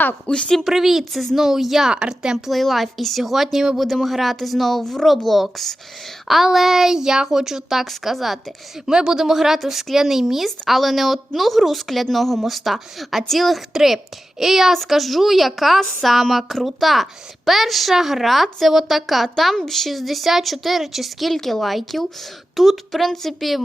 Так, усім привіт! Це знову я, Артем Плейлайф, і сьогодні ми будемо грати знову в Roblox. Але я хочу так сказати: ми будемо грати в скляний міст, але не одну гру скляного моста, а цілих три. І я скажу, яка сама крута. Перша гра це отака. Там 64 чи скільки лайків. Тут, в принципі,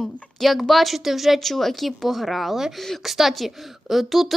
як бачите, вже чуваки пограли. Кстати, е, тут.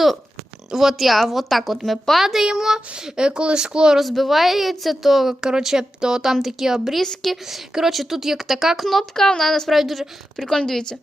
Е, От я, от так от ми падаємо. Е, Коли скло розбивається, то, коротше, то там такі обрізки. Коротше, тут є така кнопка, вона насправді дуже прикольно дивіться.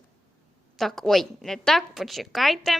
Так, ой, не так, почекайте.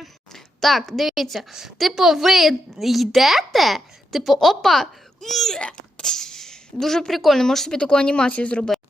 Так, дивіться. Типу, ви йдете, типу, опа. Дуже прикольно, можеш собі таку анімацію зробити.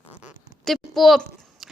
Типу,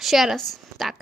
ще раз. Так.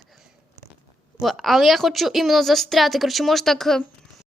Але я хочу іменно застряти. Коротше, може так.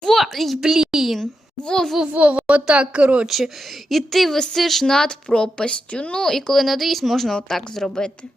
Во, блін. Во-во-во, отак, коротше. І ти висиш над пропастю. Ну, і коли надоїсть, можна отак зробити.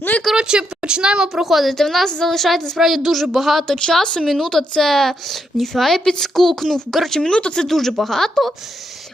Ну і коротше, починаємо проходити. В нас залишається справді дуже багато часу. Минута це. Ніфіга я підскукнув. Коротше, минута це дуже багато.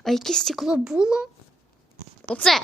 А яке стекло було? Оце.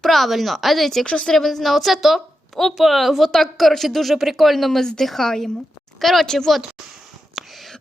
Правильно. А дивіться, якщо стрибнути на оце, то. Опа, отак, коротше, дуже прикольно ми здихаємо. Коротше, от.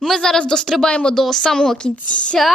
Ми зараз дострибаємо до самого кінця.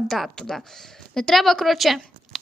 Да, туди. Не треба, коротше.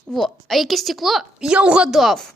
Во. А яке стекло? Я угадав.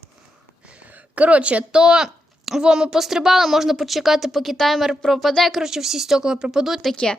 Коротше, то. Во, ми пострибали, можна почекати, поки таймер пропаде. Коротше, всі стекла пропадуть таке.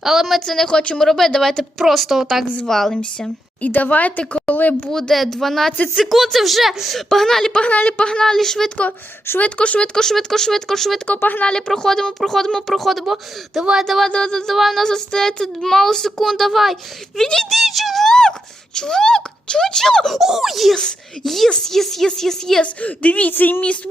Але ми це не хочемо робити. Давайте просто отак звалимося. І давайте, коли буде 12 секунд, це вже погнали, погнали, погнали, швидко, швидко, швидко, швидко, швидко, швидко, погнали, проходимо, проходимо, проходимо. Давай, давай, давай, давай, давай, у нас залишається мало секунд, давай. Відійди, чувак! Чувак! Чувачок! О, єс! Єс, єс, єс, єс, єс! Дивіться, і міст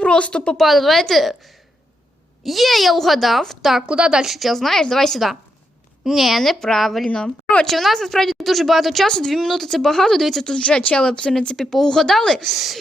просто попадає. Давайте. Є, я угадав. Так, куди далі час знаєш? Давай сюди. Ні, неправильно. Коротше, у нас насправді дуже багато часу, дві минути це багато. Дивіться, тут вже чели, в принципі, поугадали.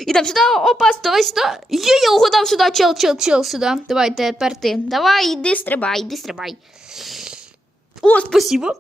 І там сюди, опа, давай сюди. Є, я угадав сюди, чел, чел, чел, сюди. Давай тепер ти. Давай, іди стрибай, іди стрибай. О, спасибо.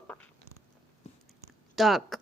Так.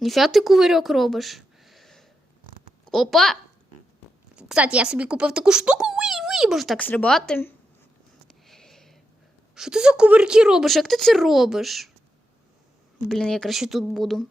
Ніфіга ти кувирьок робиш. Опа. Кстати, я собі купив таку штуку, уй, уй, можу так стрибати. Що ти за кувирки робиш? Як ти це робиш? Блін, я краще тут буду.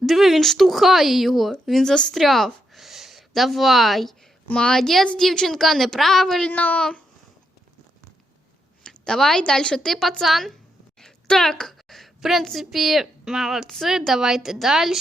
Диви, він штовхає його, він застряв. Давай. Молодець, дівчинка, неправильно. Давай далі ти, пацан. Так, в принципі, молодці, давайте далі.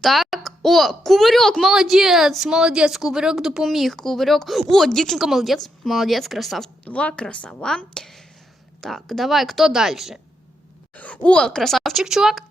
Так, о, кувырек, молодець, молодець, кувырек допоміг, кувырек. О, дівчинка, молодець, молодець, красава, красава. Так, давай, хто далі? О, красавчик, чувак.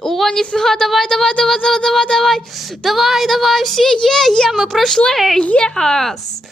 О, ніфіга, давай, давай, давай, давай, давай, давай. Давай, давай, всі є, є, ми пройшли. Єс!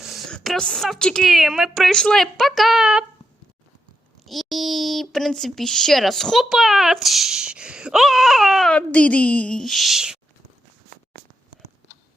Красавчики, ми пройшли. Пока. І, в принципі, ще раз. Хопа! Тш! О, дидиш.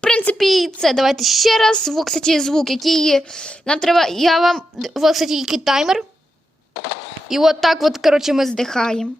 Принципі, це давайте ще раз. Во, кстати, звук, який нам треба. Я вам. Во, кстати, який таймер. І от так от, коротше, ми здихаємо.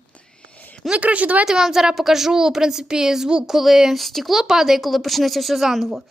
Ну і коротше, давайте я вам зараз покажу, в принципі, звук, коли стекло падає, коли почнеться все заново.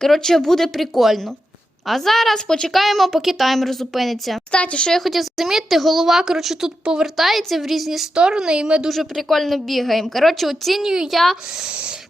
Коротше, буде прикольно. А зараз почекаємо, поки таймер зупиниться. Кстати, що я хотів замітити, голова, коротше, тут повертається в різні сторони, і ми дуже прикольно бігаємо. Коротше, оцінюю я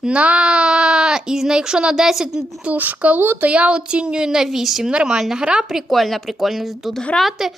на. І на якщо на 10 ту шкалу, то я оцінюю на 8. Нормальна гра, прикольна, прикольно тут грати.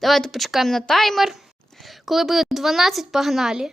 Давайте почекаємо на таймер. Коли буде 12, погнали.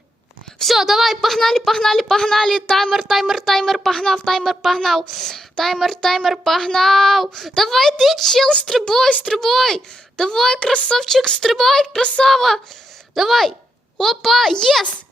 Все, давай, погнали, погнали, погнали. Таймер, таймер, таймер, погнав, таймер, погнав. Таймер, таймер, погнав. Давай, ти, чел, стрибай, стрибай. Давай, красавчик, стрибай, красава. Давай. Опа, єс.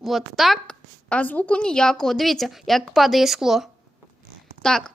Вот так. А звуку ніякого. Дивіться, як падає скло. Так.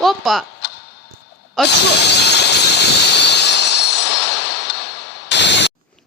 Опа. А що?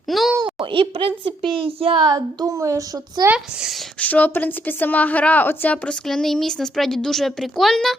Ну, і в принципі, я думаю, що це. що, в принципі, сама гра, оця про скляний міст, насправді дуже прикольна.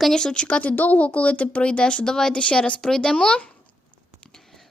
Звісно, чекати довго, коли ти пройдеш. Давайте ще раз пройдемо.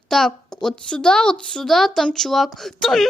Так, от сюди, от сюди, там чувак. Та ну.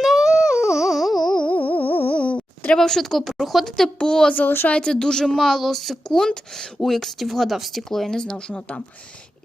Треба швидко проходити, бо залишається дуже мало секунд. Ой, я, кстати, вгадав стекло, я не знав, що воно там.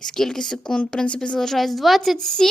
Скільки секунд, в принципі, залишається 27.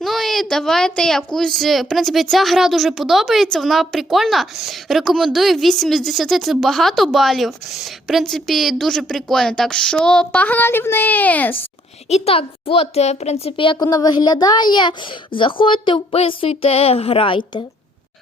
Ну і давайте якусь. В принципі, ця гра дуже подобається, вона прикольна. Рекомендую 8 з 10 це багато балів. В принципі, дуже прикольно. Так що погнали вниз! І так, от, е, в принципі, як вона виглядає. Заходьте, вписуйте, грайте.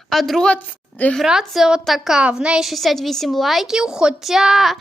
А друга гра це отака. В неї 68 лайків. Хоча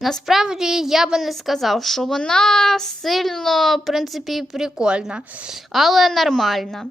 насправді я би не сказав, що вона сильно, в принципі, прикольна, але нормальна.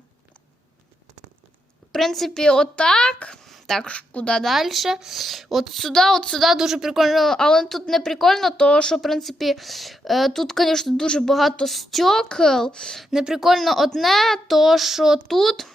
В принципі, отак. Так, куди далі? От сюди, от сюди дуже прикольно, але тут не прикольно, тому що, в принципі, е, тут, звісно, дуже багато стекол. Не прикольно одне, то що тут,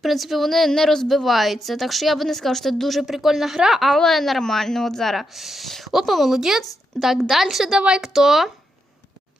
в принципі, вони не розбиваються. Так що я би не сказав, що це дуже прикольна гра, але нормально. От зараз. Опа, молодець. Так, далі давай хто?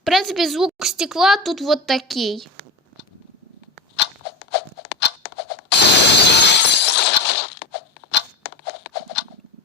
В принципі, звук стекла тут от такий.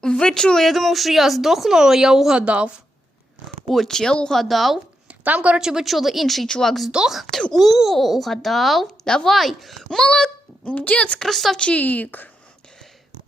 Ви чули, я думав, що я здохну, але я угадав. О, чел угадав. Там, коротше, ви чули, інший чувак здох. О, угадав. Давай. Молодець, красавчик.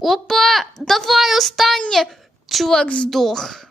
Опа, давай останнє. Чувак здох.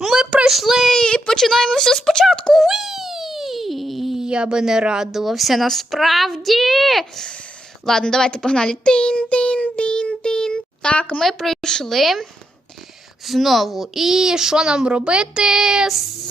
Ми пройшли і починаємо все спочатку. Я би не радувався насправді. Ладно, давайте погнали. Тин-тин-тин-тин. Так, ми пройшли знову. І що нам робити?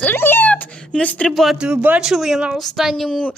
Ні! Не стрибати, ви бачили, я на останньому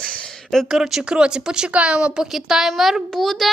е, коротше, кроці. Почекаємо, поки таймер буде.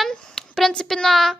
В принципі, на.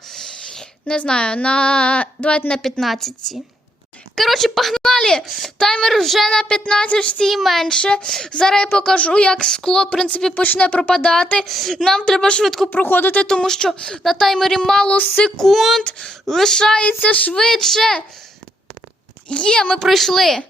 Не знаю, на. Давайте на 15. Коротше, погнали! Таймер вже на 15 і менше. Зараз я покажу, як скло, в принципі, почне пропадати. Нам треба швидко проходити, тому що на таймері мало секунд. Лишається швидше. Є, ми пройшли.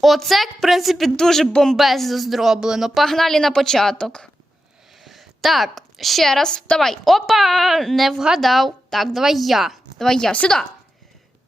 Оце, в принципі, дуже бомбезно зроблено. Погнали на початок. Так, ще раз. Давай. Опа! Не вгадав. Так, давай я. Давай я. Сюди.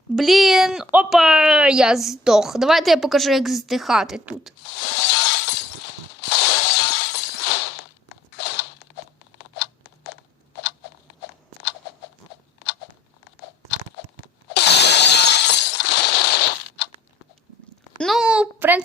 Блін, опа, я здох. Давайте я покажу, як здихати тут.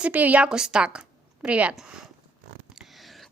принципі, якось так. Привіт.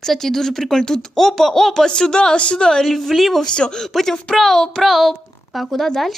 Кстати, дуже прикольно. Тут опа, опа, сюди, сюди, лі- вліво все. Потім вправо, вправо. А куди далі?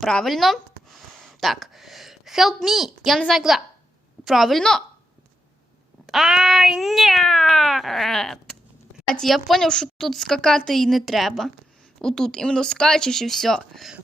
Правильно. Так. Help me. Я не знаю куди. Правильно. Ай, ні. Кстати, я поняв, що тут скакати і не треба. Отут іменно скачеш і все.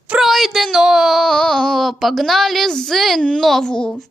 Пройдено. Погнали знову.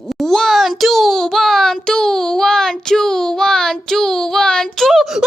One, two, one, two, one, two, one, two, one, two.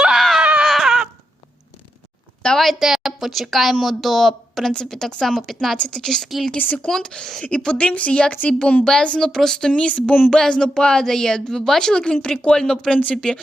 Давайте почекаємо до, в принципі, так само 15 чи скільки секунд. І подивимося, як цей бомбезно, просто міст бомбезно падає. Ви бачили, як він прикольно, в принципі,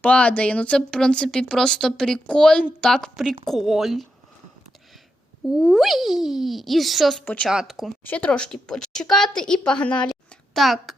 падає. Ну це, в принципі, просто приколь, так приколь. Уй! І що спочатку? Ще трошки почекати і погнали. Так.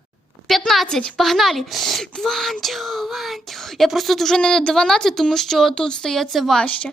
15, погнали. One, two, one, two. Я просто тут вже не на 12, тому що тут стає це важче.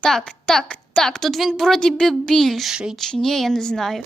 Так, так, так. Тут він вроді більший, чи ні, я не знаю.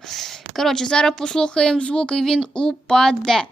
Коротше, зараз послухаємо звук і він упаде.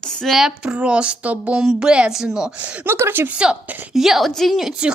Це просто бомбезно. Ну, коротше, все. Я оцінюю цю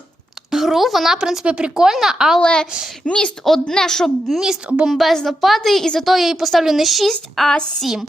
гру, вона, в принципі, прикольна, але міст одне, що міст бомбезно падає, і зато я їй поставлю не 6, а 7.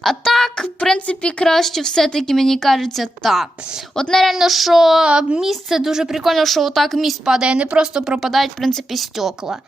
А так, в принципі, краще все-таки, мені кажеться, та. От нереально, що міст це дуже прикольно, що отак міст падає, не просто пропадають, в принципі, стекла.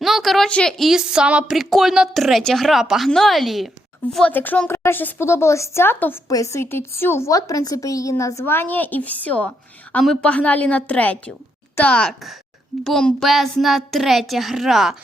Ну, коротше, і сама прикольна третя гра. Погнали! Вот, якщо вам краще сподобалась ця, то вписуйте цю. Вот, в принципі, її названня і все. А ми погнали на третю. Так, бомбезна третя гра.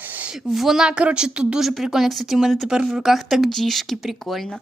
Вона, коротше, тут дуже прикольна. Кстати, у мене тепер в руках так діжки, прикольно.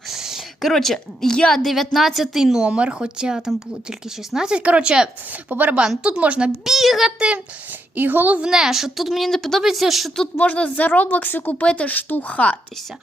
Коротше, я 19 номер, хоча там було тільки 16. Коротше, по барабану. Тут можна бігати. І головне, що тут мені не подобається, що тут можна за роблокси купити штухатися.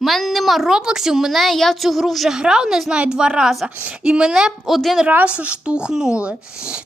У мене нема роблоксів, мене я цю гру вже грав, не знаю, два рази, і мене один раз штухнули.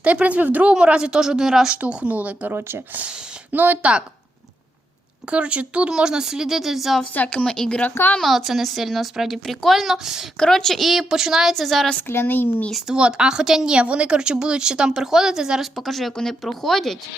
Та й, в принципі, в другому разі теж один раз штухнули. Коротше. Ну і так. Коротше, тут можна слідити за всякими ігроками, але це не сильно насправді прикольно. Коротше, і починається зараз скляний міст. Вот. А хоча ні, вони, коротше, будуть ще там приходити. Зараз покажу, як вони проходять.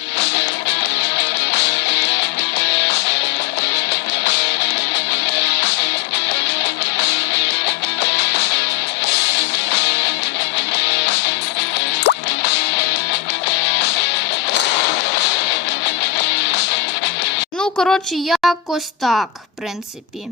Коротше, якось так, в принципі.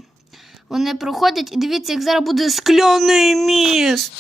Вони проходять, і дивіться, як зараз буде скляний міст.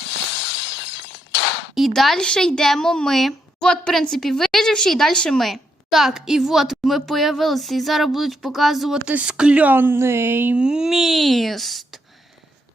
І далі йдемо ми. От, в принципі, виживши, і далі ми. Так, і от ми появилися, і зараз будуть показувати скляний міст.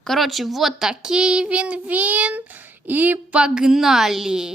Коротше, от такий він він. І погнали.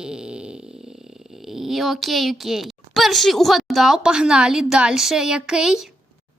І окей, окей. Перший угадав, погнали. Далі який?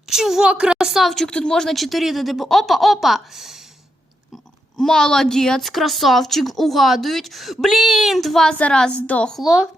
Чувак, красавчик, тут можна чотирити. Типу, опа, опа. Молодець, красавчик, угадують. Блін, два зараз здохло.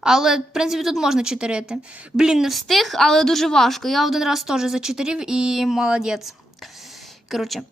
Але, в принципі, тут можна чотирити. Блін, не встиг, але дуже важко. Я один раз теж зачотирив і молодець. Коротше.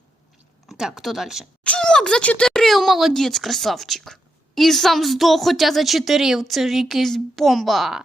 Так, хто далі? Чувак, зачотирив, молодець, красавчик. І сам здох, хоча зачотирив. Це якась бомба.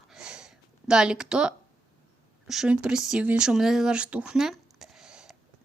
Далі хто? Що він присів? Він що мене зараз тухне?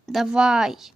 Давай.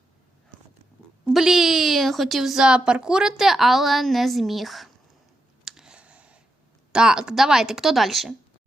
Блін, хотів запаркурити, але не зміг. Так, давайте, хто далі?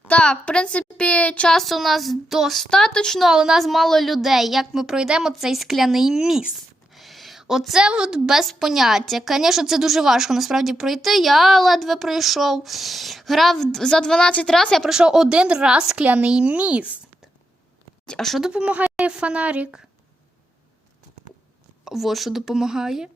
Так, в принципі, часу у нас достатньо, але у нас мало людей. Як ми пройдемо цей скляний міст? Оце от без поняття. Звісно, це дуже важко насправді пройти. Я ледве пройшов. Грав за 12 разів, я пройшов один раз скляний міст. А що допомагає фонарик? Вот що допомагає.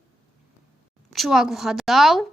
Чувак вгадав.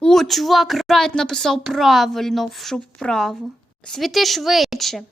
О, чувак, Райт написав правильно, щоб вправо. Світи швидше.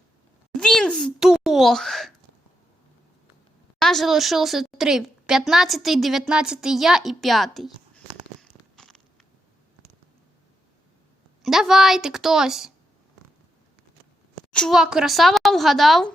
Він здох. Нас же лишилося три. 15, 19 я і 5. Давайте хтось. Чувак, красава вгадав.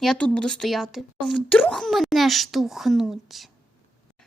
Я тут буду стояти. Вдруг мене штовхнуть.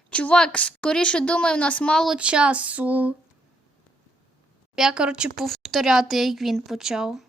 Чувак, скоріше думаю, в нас мало часу. Я, коротше, повторяти, як він почав.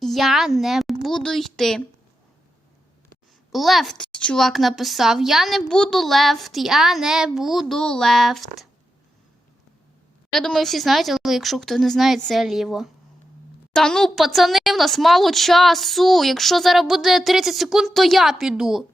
Я не буду йти. Лефт, чувак написав. Я не буду лефт, я не буду лефт. Я думаю, всі знають, але якщо хто не знає, це ліво. Та ну, пацани, в нас мало часу. Якщо зараз буде 30 секунд, то я піду.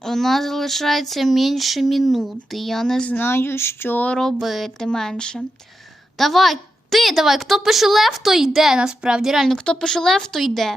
У нас залишається менше минути. Я не знаю, що робити менше. Давай, ти давай, хто пише лев, то йде насправді. Реально, хто пише лев, то йде.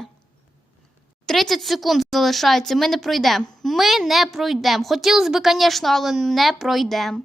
30 секунд залишається, ми не пройдемо. Ми не пройдемо. Хотілося б, звісно, але не пройдемо.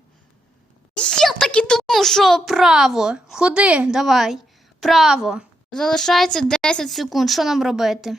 Я так і думав, що право. Ходи, давай. Право. Залишається 10 секунд. Що нам робити?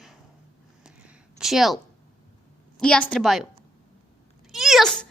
Чел. Я стрибаю. Єс!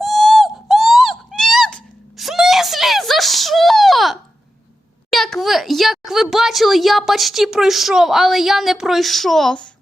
О, о, ні! В смислі? За що? Як ви, як ви бачили, я почти пройшов, але я не пройшов.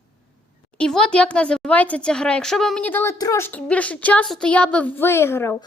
І от як називається ця гра. Якщо б мені дали трошки більше часу, то я би виграв.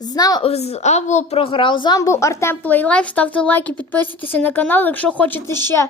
Знав або програв. З вами був Артем Плейлайф. Ставте лайки, підписуйтесь на канал. Якщо хочете ще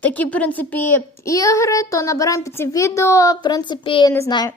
такі, в принципі, ігри, то набираємо під цим відео, в принципі, не знаю.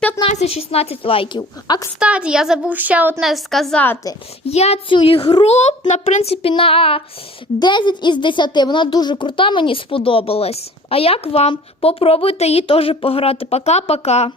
15-16 лайків. А кстати, я забув ще одне сказати. Я цю ігру, на принципі, на 10 із 10. Вона дуже крута, мені сподобалась. А як вам? Попробуйте її теж пограти. Пока-пока.